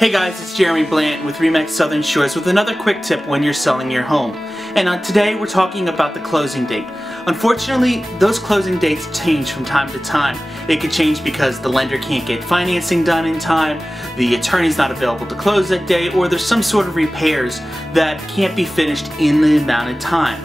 Hey guys, it's Jeremy Blanton with Remax Southern Shores with another quick tip when you're selling your home. And uh, today we're talking about the closing date. Unfortunately, those closing dates change from time to time. It could change because the lender can't get financing done in time, the attorney's not available to close that day, or there's some sort of repairs that can't be finished in the amount of time.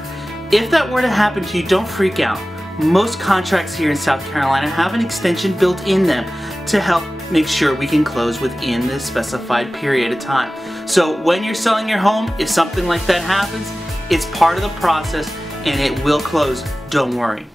If that were to happen to you, don't freak out. Most contracts here in South Carolina have an extension built in them to help make sure we can close within the specified period of time. So when you're selling your home, if something like that happens, it's part of the process and it will close, don't worry.